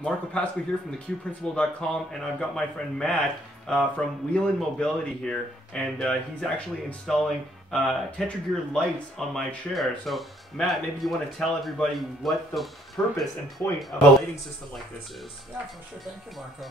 Marco Pasqua here from thecubeprinciple.com, and I've got my friend Matt uh, from Wheelin Mobility here, and uh, he's actually installing uh, Tetragear lights on my chair. So, Matt, maybe you want to tell everybody what the purpose and point of a lighting system like this is. Yeah, for sure. Thank you, Marco.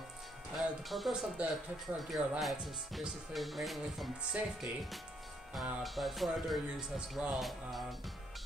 Uh, the purpose of the Tetragear lights is basically mainly from safety, uh, but for other use as well.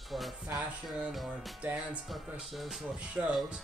For fashion or dance purposes or shows,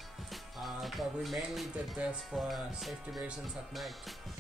uh, but we mainly did this for uh, safety reasons at night.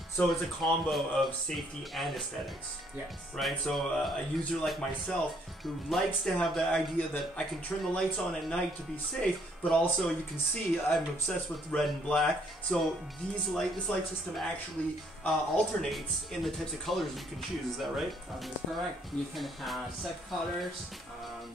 So it's a combo of safety and aesthetics. Yes. Right, so uh, a user like myself who likes to have the idea that I can turn the lights on at night to be safe, but also you can see I'm obsessed with red and black. So these light, this light system actually uh, alternates in the types of colors you can choose. Is that right? That is correct. You can have set colors. Um,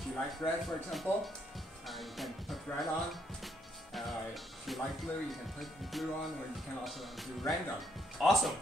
if you like red, for example, uh, you can put red on. Uh, if you like blue, you can put blue on, or you can also do random. Awesome.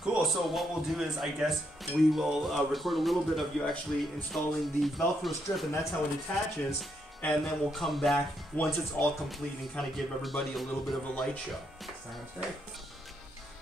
Cool. So what we'll do is, I guess, we will uh, record a little bit of you actually installing the Velcro strip, and that's how it attaches. And then we'll come back once it's all complete and kind of give everybody a little bit of a light show. Sounds great.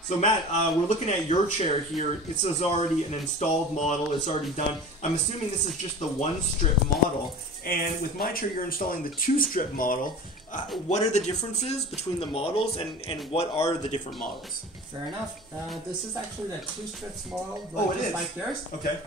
So Matt, uh, we're looking at your chair here. It says already an installed model. It's already done. I'm assuming this is just the one strip model. And with my chair, you're installing the two strip model. Uh, what are the differences between the models and, and what are the different models? Fair enough. Uh, this is actually the two strips model, Oh, like, it just is. like theirs. Okay.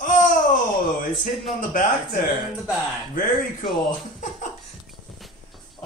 Oh, it's hidden on the back It's there. in the back. Very cool.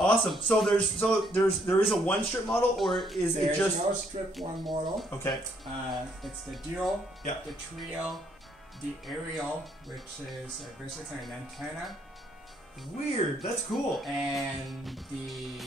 awesome. So there's so there's there is a one strip model or is There's it just no strip one model. Okay. Uh, it's the duo, Yeah. the trio, the aerial, which is uh, basically an antenna, Weird. That's cool. and the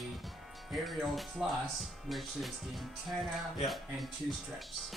aerial plus, which is the antenna Yeah. and two strips.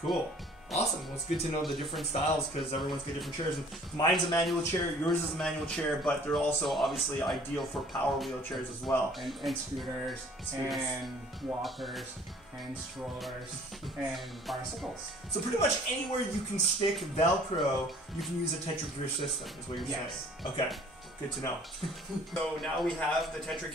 Cool. Awesome. Well, it's good to know the different styles because everyone's got different chairs. And mine's a manual chair, yours is a manual chair, but they're also obviously ideal for power wheelchairs as well. And, and scooters, Scooters. and walkers, and strollers, and bicycles. So pretty much anywhere you can stick Velcro, you can use a Tetra Gear system, is what you're Yes. saying. Okay. Good to know. so now we have the Tetra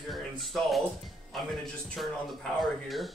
Gear installed. I'm gonna just turn on the power here.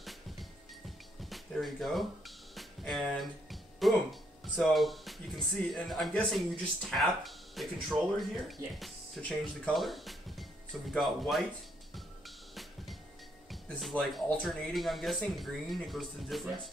There we go. And boom. So you can see, and I'm guessing you just tap the controller here. Yes. to change the color. So we got white. This is like alternating, I'm guessing. Green, it goes to the difference.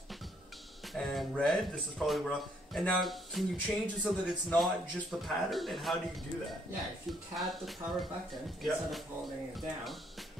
And red, this is probably where I'll, And now, can you change it so that it's not just the pattern? And how do you do that? Yeah, if you tap the power button Yeah. instead of holding it down,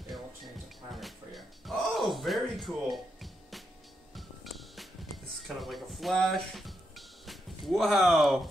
it will change the pattern for you. Oh, very cool. This is kind of like a flash. Wow.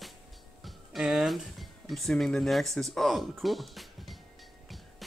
And I'm assuming the next is, oh, cool.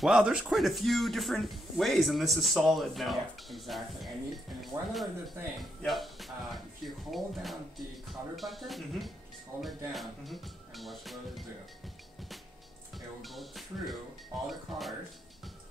Wow, there's quite a few different ways, and this is solid now. Yeah, exactly. And, you, and one other thing, Yeah. uh, if you hold down the color button, Mm-hmm. just hold it down, Mm-hmm. and watch what it'll do. It will go through all the colors.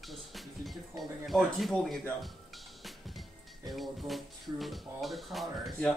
Just if you keep holding it Oh, down, keep holding it down. It will go through all the colors Yeah.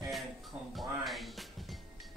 and combine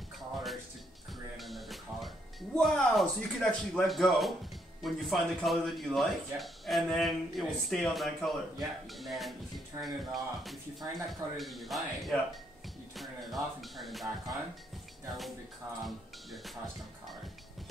colors to create another color. Wow. So you can actually let go when you find the color that you like, Yeah, and then it will stay on that color. yeah. And then if you turn it off, if you find that color that you like, Yeah. you turn it off and turn it back on, that will become your custom color.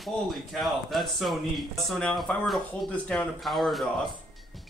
Holy cow, that's so neat. So now if I were to hold this down to power it off,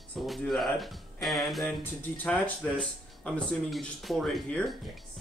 so we'll do that, and then to detach this, I'm assuming you just pull right here. Yes.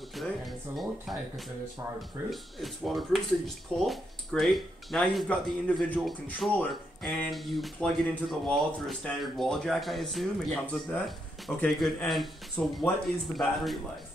Okay. And it's a little tight because it is waterproof. It's waterproof, so you just pull. Great. Now you've got the individual controller, and you plug it into the wall through a standard wall jack, I assume. It Yes. comes with that. Okay, good. And so what is the battery life?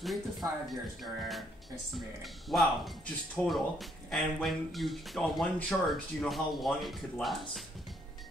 Three to five years they're estimating. Wow, just total. And when you on one charge, do you know how long it could last?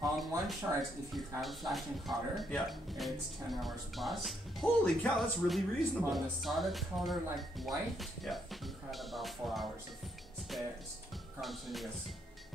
On one charge, if you have a flashing color, Yeah. it's 10 hours plus. Holy cow, that's really reasonable. On the solid color like white, Yeah. you had about four hours of stairs, continuous.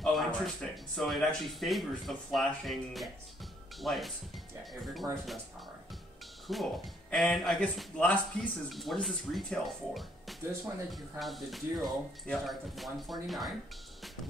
Oh, Power. interesting. So it actually favors the flashing Yes. lights. Yeah, it requires less power. Cool. And I guess last piece is what is this retail for? this one that you have the duo Yep. starts at 149.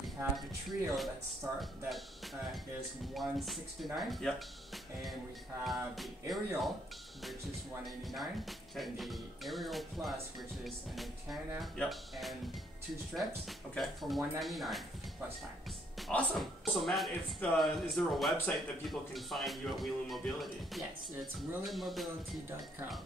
We have the trio that start that uh, is 169. Yep. And we have the aerial, which is 189. Okay. And the aerial plus, which is an antenna Yep. and two strips Okay. for 199 plus tax. Awesome. So Matt, if uh, is there a website that people can find you at Wheelin' Mobility? Yes, it's wheelinmobility.com.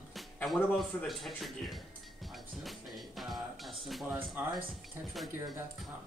And what about for the Tetra Gear? Absolutely. As simple as ours, tetragear.com.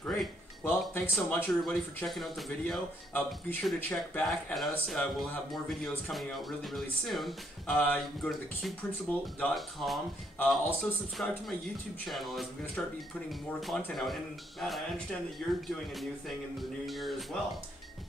Great. Well, thanks so much, everybody, for checking out the video. Uh, be sure to check back at us. Uh, we'll have more videos coming out really, really soon. Uh, you can go to thecubeprinciple.com. Uh, also, subscribe to my YouTube channel as we're going to start be putting more content out. And Matt, I understand that you're doing a new thing in the new year as well.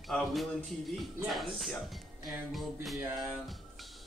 Uh, Wheeling TV. Is that what it is? Yes. Yeah. and we'll be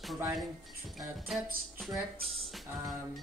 providing uh, tips, tricks, um,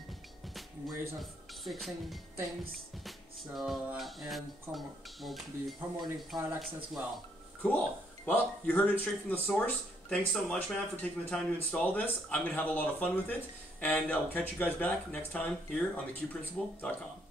ways of fixing things. So uh, and promo- we'll be promoting products as well. Cool. Well, you heard it straight from the source. Thanks so much, Matt, for taking the time to install this. I'm going to have a lot of fun with it. And uh, we'll catch you guys back next time here on thecubeprinciple.com.